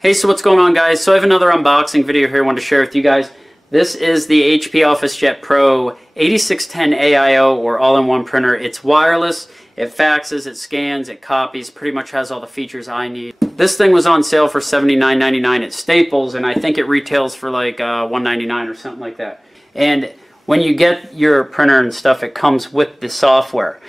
Hey, so what's going on guys? So I have another unboxing video here I wanted to share with you guys. This is the HP OfficeJet Pro 8610 AIO or all-in-one printer. It's wireless, it faxes, it scans, it copies, pretty much has all the features I need. This thing was on sale for $79.99 at Staples and I think it retails for like uh, 199 or something like that. And when you get your printer and stuff, it comes with the software.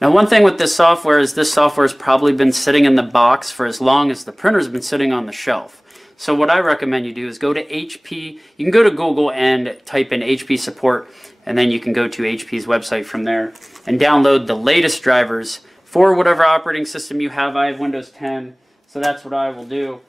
Now one thing with this software is this software has probably been sitting in the box for as long as the printer's been sitting on the shelf. So what I recommend you do is go to HP, you can go to Google and type in HP support and then you can go to HP's website from there and download the latest drivers for whatever operating system you have. I have Windows 10, so that's what I will do.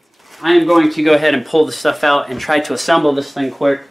I am going to go ahead and pull the stuff out and try to assemble this thing quick.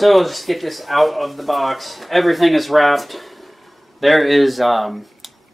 So let's get this out of the box. Everything is wrapped. There is um,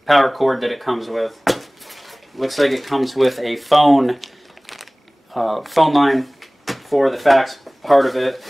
power cord that it comes with. Looks like it comes with a phone uh, phone line for the fax part of it.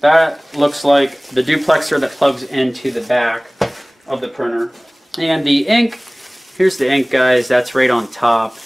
That looks like the duplexer that plugs into the back of the printer. And the ink, here's the ink guys, that's right on top.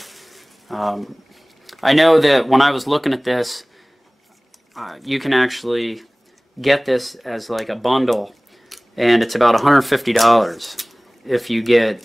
Um, I know that when I was looking at this, uh, you can actually get this as like a bundle and it's about $150 if you get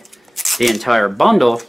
the entire bundle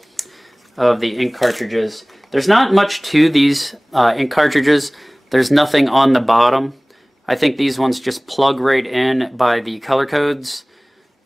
of the ink cartridges. There's not much to these uh, ink cartridges. There's nothing on the bottom. I think these ones just plug right in by the color codes.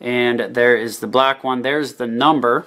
And there is the black one. There's the number,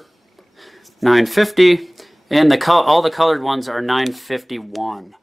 950. And the all the colored ones are 951.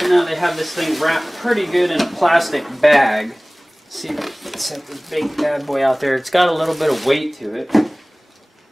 So now they have this thing wrapped pretty good in a plastic bag. See, set this big bad boy out there. It's got a little bit of weight to it.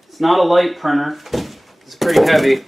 It's not a light printer. It's pretty heavy.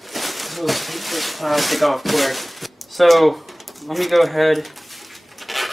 So let's take this plastic off quick. So let me go ahead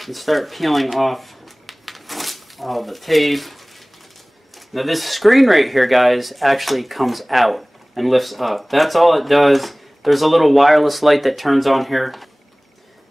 and start peeling off all the tape. Now this screen right here, guys, actually comes out and lifts up. That's all it does. There's a little wireless light that turns on here.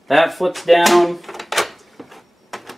That flips down.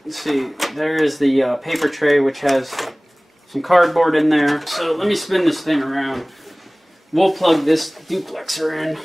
Let's see, there is the uh, paper tray which has some cardboard in there. So let me spin this thing around. We'll plug this duplexer in.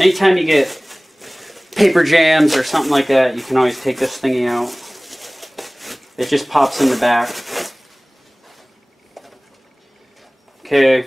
Anytime you get paper jams or something like that, you can always take this thingy out. It just pops in the back. Okay,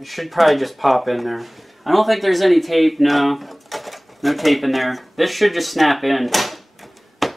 it should probably just pop in there. I don't think there's any tape, no. No tape in there. This should just snap in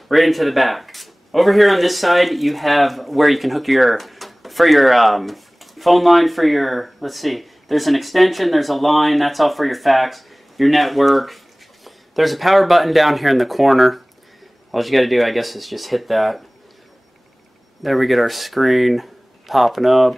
right into the back. Over here on this side, you have where you can hook your, for your um, phone line for your, let's see, there's an extension, there's a line, that's all for your fax, your network. There's a power button down here in the corner. All you got to do, I guess, is just hit that. There we get our screen popping up.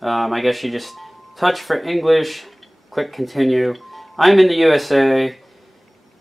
Um, I guess you just touch for English, click continue. I'm in the USA.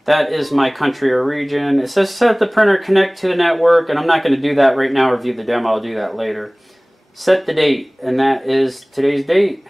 That is my country or region. It says set the printer connect to the network, and I'm not going to do that right now or view the demo. I'll do that later. Set the date, and that is today's date.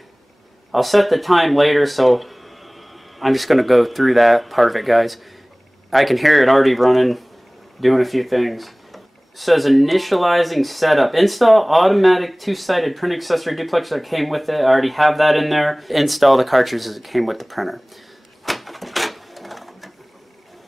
I'll set the time later, so I'm just going to go through that part of it, guys. I can hear it already running, doing a few things says initializing setup. Install automatic two-sided print accessory duplexer that came with it. I already have that in there. Install the cartridges that came with the printer.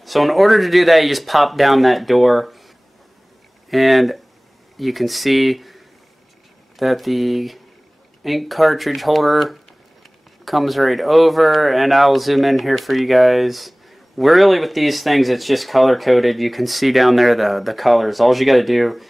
So in order to do that, you just pop down that door and you can see that the ink cartridge holder comes right over and I'll zoom in here for you guys really with these things it's just color coded. You can see down there the the colors. All you got to do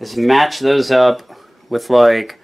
is match those up with like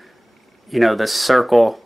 you know the circle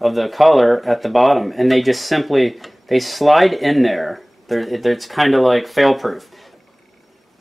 of the color at the bottom. And they just simply they slide in there. They're, it's kind of like fail proof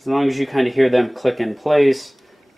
as long as you kind of hear them click in place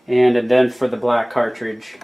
and, and then for the black cartridge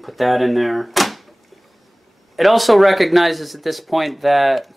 put that in there. It also recognizes at this point that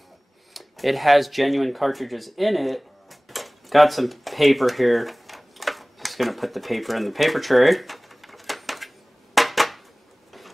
it has genuine cartridges in it. Got some paper here. Just going to put the paper in the paper tray.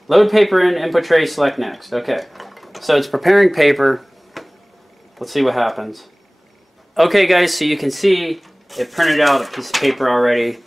Load paper in, input tray, select next. Okay, so it's preparing paper. Let's see what happens. Okay guys, so you can see it printed out a piece of paper already.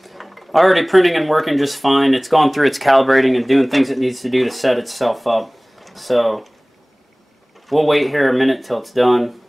already printing and working just fine. It's gone through its calibrating and doing things it needs to do to set itself up. So we'll wait here a minute till it's done.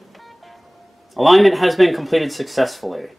Alignment has been completed successfully.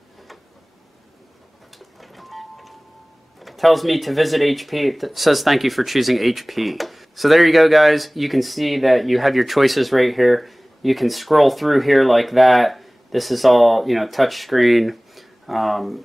Tells me to visit HP. It says thank you for choosing HP. So there you go guys. You can see that you have your choices right here. You can scroll through here like that. This is all, you know, touch screen. Um,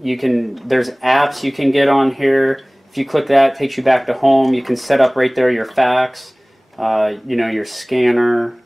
you can, there's apps you can get on here. If you click that, takes you back to home. You can set up right there your fax, uh, you know, your scanner.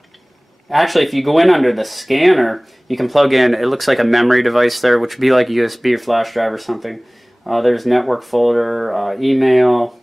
Actually, if you go in under the scanner, you can plug in, it looks like a memory device there, which would be like a USB or flash drive or something. Uh, there's network folder, uh, email.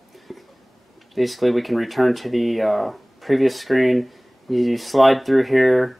Basically, we can return to the uh, previous screen. You slide through here.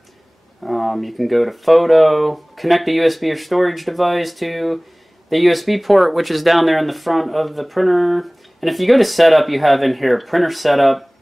Um, you can go to photo, connect a USB or storage device to the USB port, which is down there in the front of the printer. And if you go to setup, you have in here printer setup,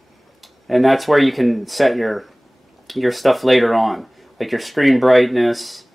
and that's where you can set your your stuff later on, like your screen brightness,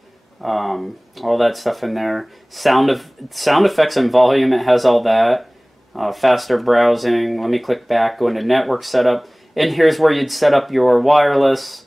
um, all that stuff in there. Sound of sound effects and volume, it has all that. Uh, faster browsing. Let me click back, go into network setup. And here's where you'd set up your wireless.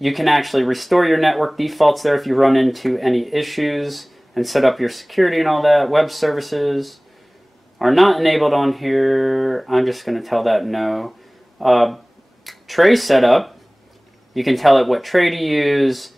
You can actually restore your network defaults there if you run into any issues and set up your security and all that. Web services are not enabled on here. I'm just going to tell that no. Uh, tray setup, you can tell it what tray to use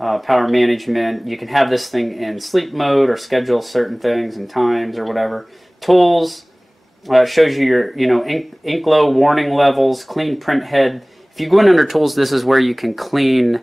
uh, power management. You can have this thing in sleep mode or schedule certain things and times or whatever. Tools uh, shows you your you know ink, low warning levels, clean print head. If you go in under tools, this is where you can clean,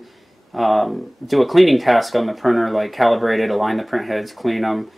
um, do a cleaning task on the printer, like calibrate it, align the print heads, clean them.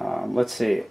Um, let's see.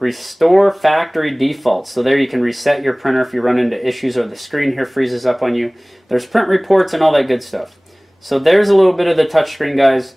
Restore factory defaults. So there you can reset your printer if you run into issues or the screen here freezes up on you. There's print reports and all that good stuff. So there's a little bit of the touchscreen, guys.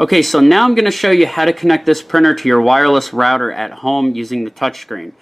Okay, so now I'm going to show you how to connect this printer to your wireless router at home using the touchscreen.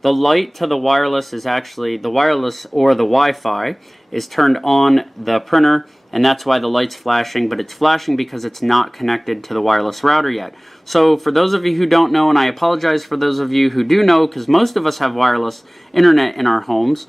The light to the wireless is actually, the wireless or the Wi-Fi is turned on the printer and that's why the light's flashing, but it's flashing because it's not connected to the wireless router yet. So for those of you who don't know, and I apologize for those of you who do know, because most of us have wireless internet in our homes,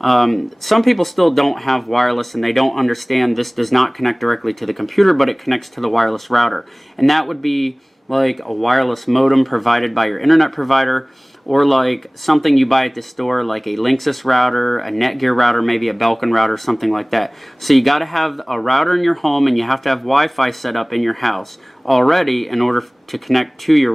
um, some people still don't have wireless and they don't understand this does not connect directly to the computer, but it connects to the wireless router. And that would be like a wireless modem provided by your internet provider or like something you buy at the store like a Linksys router, a Netgear router, maybe a Belkin router, something like that. So you got to have a router in your home and you have to have Wi-Fi set up in your house already in order to connect to your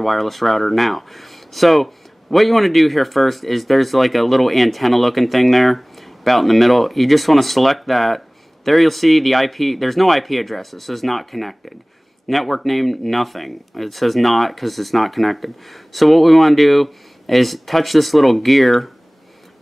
wireless router now. So what you want to do here first is there's like a little antenna looking thing there about in the middle. You just want to select that. There you'll see the IP. There's no IP address. It says not connected. Network name, nothing. It says not because it's not connected. So what we want to do is touch this little gear.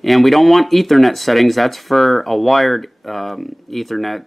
And we don't want Ethernet settings. That's for a wired um, Ethernet.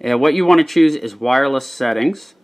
And what you want to choose is wireless settings.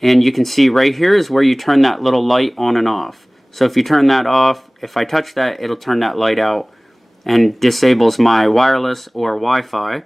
And you can see right here is where you turn that little light on and off. So if you turn that off, if I touch that, it'll turn that light out and disables my wireless or Wi-Fi.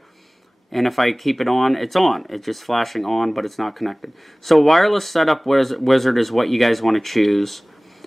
And if I keep it on, it's on. It's just flashing on, but it's not connected. So wireless setup wizard is what you guys want to choose.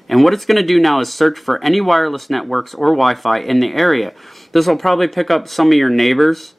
And what it's going to do now is search for any wireless networks or Wi-Fi in the area. This will probably pick up some of your neighbors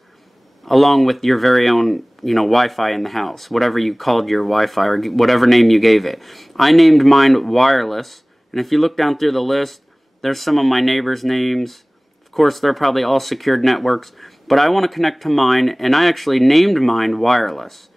along with your very own you know Wi-Fi in the house, whatever you called your Wi-Fi or whatever name you gave it. I named mine wireless, and if you look down through the list, there's some of my neighbors' names, of course, they're probably all secured networks, but I want to connect to mine, and I actually named mine wireless.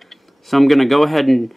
So I'm going to go ahead and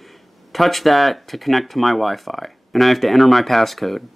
touch that to connect to my Wi-Fi, and I have to enter my passcode.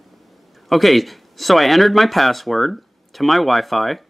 Okay, so I entered my password to my Wi-Fi,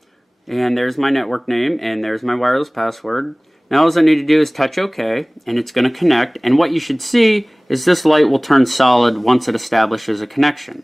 and there's my network name, and there's my wireless password. Now all I need to do is touch OK, and it's going to connect, and what you should see is this light will turn solid once it establishes a connection.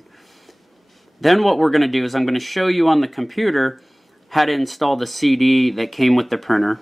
Then what we're going to do is I'm going to show you on the computer how to install the CD that came with the printer.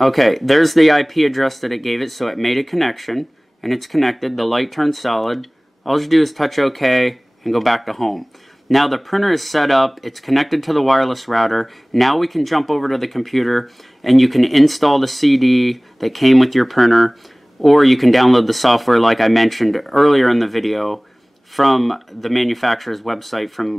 Okay, there's the IP address that it gave it, so it made a connection, and it's connected. The light turns solid. All you do is touch OK and go back to home. Now the printer is set up, it's connected to the wireless router. Now we can jump over to the computer and you can install the CD that came with your printer, or you can download the software like I mentioned earlier in the video from the manufacturer's website from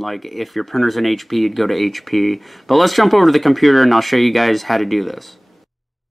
like if your printer's an HP, you'd go to HP. But let's jump over to the computer and I'll show you guys how to do this.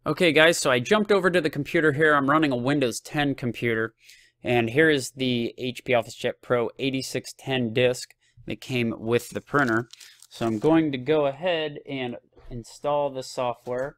Okay guys, so I jumped over to the computer here. I'm running a Windows 10 computer. And here is the HP OfficeJet Pro 8610 disk that came with the printer. So I'm going to go ahead and install the software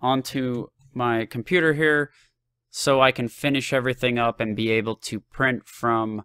onto my computer here so I can finish everything up and be able to print from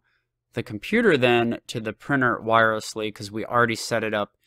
the computer then to the printer wirelessly because we already set it up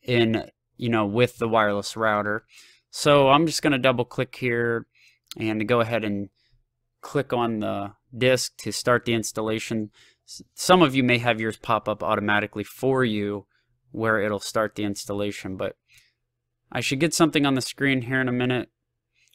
in, you know, with the wireless router. So I'm just going to double click here and go ahead and click on the disk to start the installation. Some of you may have yours pop up automatically for you where it'll start the installation, but I should get something on the screen here in a minute,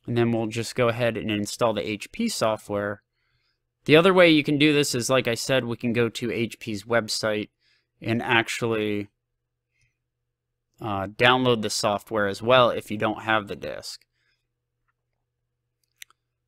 and then we'll just go ahead and install the HP software. The other way you can do this is, like I said, we can go to HP's website and actually uh, download the software as well if you don't have the disk.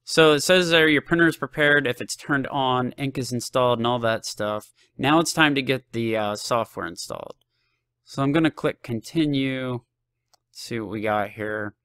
So it says there your printer is prepared if it's turned on, ink is installed, and all that stuff. Now it's time to get the uh, software installed. So I'm going to click continue. see what we got here.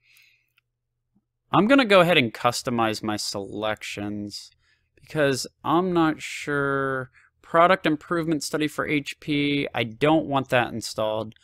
I'm going to go ahead and customize my selections because I'm not sure. Product improvement study for HP, I don't want that installed.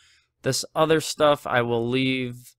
This other stuff I will leave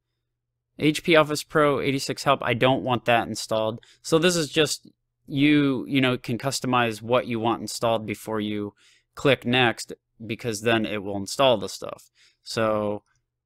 HP Office Pro 86 Help, I don't want that installed. So this is just you, you know, can customize what you want installed before you click next because then it will install the stuff. So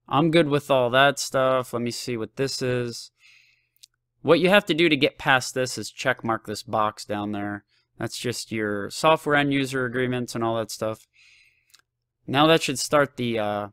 I'm good with all that stuff. Let me see what this is. What you have to do to get past this is check mark this box down there. That's just your software end user agreements and all that stuff. Now that should start the uh,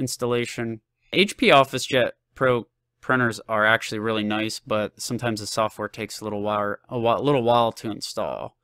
installation. HP OfficeJet Pro printers are actually really nice, but sometimes the software takes a little while, a little while to install.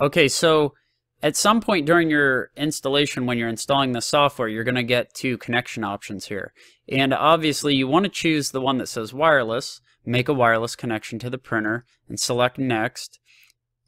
Okay, so at some point during your installation, when you're installing the software, you're going to get two connection options here. And obviously, you want to choose the one that says wireless, make a wireless connection to the printer, and select next.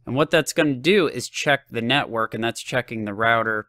And what that's going to do is check the network, and that's checking the router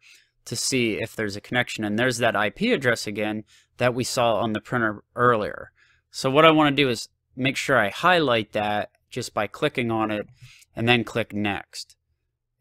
to see if there's a connection. And there's that IP address again that we saw on the printer earlier. So what I want to do is make sure I highlight that just by clicking on it and then click next.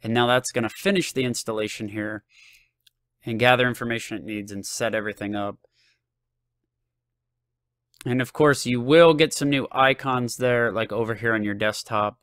And now that's going to finish the installation here and gather information it needs and set everything up. And of course you will get some new icons there like over here on your desktop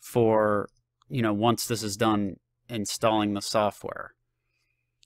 for, you know, once this is done installing the software.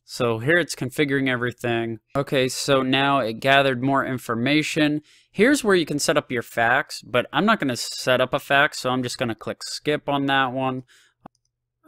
So here it's configuring everything. Okay, so now it gathered more information. Here's where you can set up your fax, but I'm not going to set up a fax, so I'm just going to click skip on that one.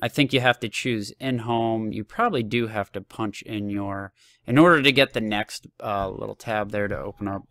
I think you have to choose in-home. You probably do have to punch in your, in order to get the next uh, little tab there to open up.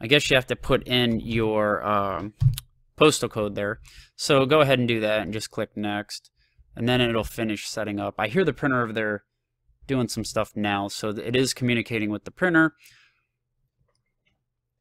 I guess you have to put in your um, postal code there. So go ahead and do that and just click next and then it'll finish setting up. I hear the printer over there doing some stuff now, so it is communicating with the printer.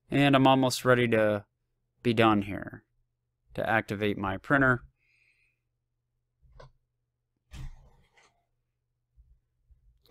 And I'm almost ready to be done here to activate my printer.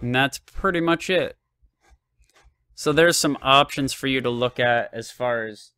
And that's pretty much it. So there's some options for you to look at as far as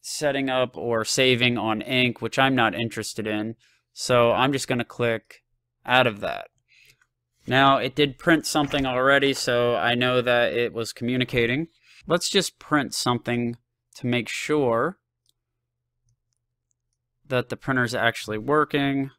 setting up or saving on ink, which I'm not interested in. So I'm just going to click out of that. Now it did print something already, so I know that it was communicating. Let's just print something to make sure that the printer is actually working.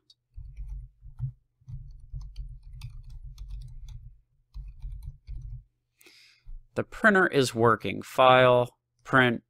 The printer is working. File, print,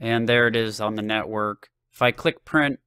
and there it is on the network. If I click print,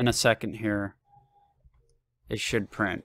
in a second here, it should print.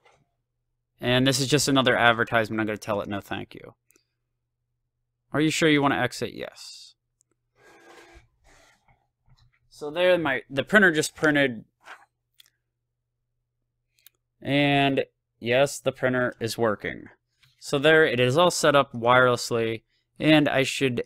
And this is just another advertisement. I'm going to tell it no thank you. Are you sure you want to exit? Yes. So there my the printer just printed and yes, the printer is working. So there it is all set up wirelessly and I should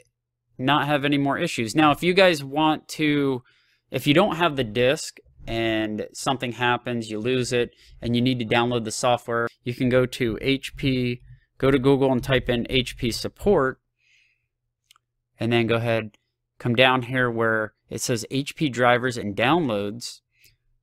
not have any more issues. Now, if you guys want to if you don't have the disk and something happens, you lose it, and you need to download the software, you can go to HP, go to Google and type in HP support, and then go ahead, come down here where it says HP drivers and downloads,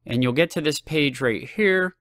and you'll get to this page right here,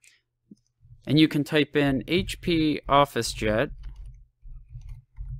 and you can type in HP OfficeJet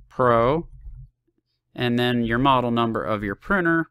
Pro, and then your model number of your printer,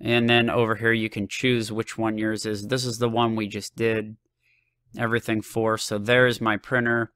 and then over here you can choose which one yours is. This is the one we just did everything for. So there's my printer.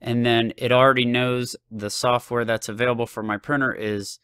And then it already knows the software that's available for my printer is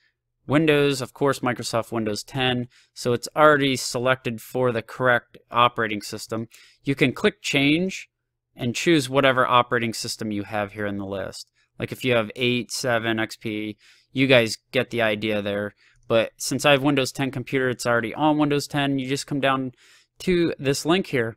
Windows, of course, Microsoft Windows 10. So it's already selected for the correct operating system. You can click change and choose whatever operating system you have here in the list. Like if you have 8, 7, XP, you guys get the idea there. But since I have Windows 10 computer, it's already on Windows 10. You just come down to this link here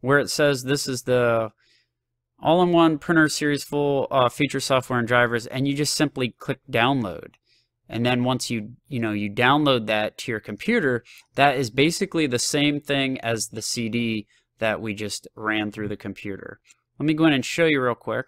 where it says this is the all-in-one printer series full uh, feature software and drivers and you just simply click download. And then once you you know you download that to your computer that is basically the same thing as the CD that we just ran through the computer. Let me go in and show you real quick.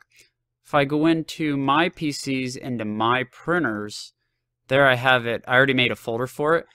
If I go into my PCs into my printers there I have it. I already made a folder for it.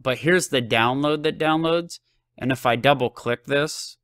But here's the download that downloads. And if I double click this,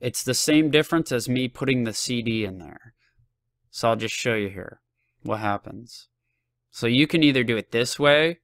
it's the same difference as me putting the CD in there. So I'll just show you here what happens. So you can either do it this way,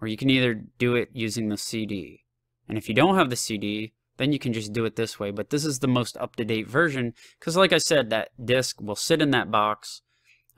or you can either do it using the CD. And if you don't have the CD, then you can just do it this way. But this is the most up-to-date version, because like I said, that disk will sit in that box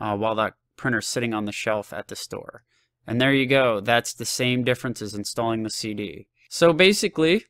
uh, while that printer sitting on the shelf at the store. And there you go. That's the same difference as installing the CD. So basically,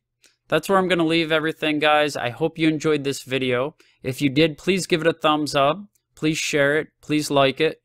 that's where I'm going to leave everything, guys. I hope you enjoyed this video. If you did, please give it a thumbs up. Please share it. Please like it.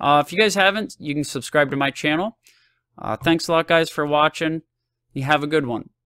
Uh, if you guys haven't, you can subscribe to my channel. Uh, thanks a lot, guys, for watching. You have a good one.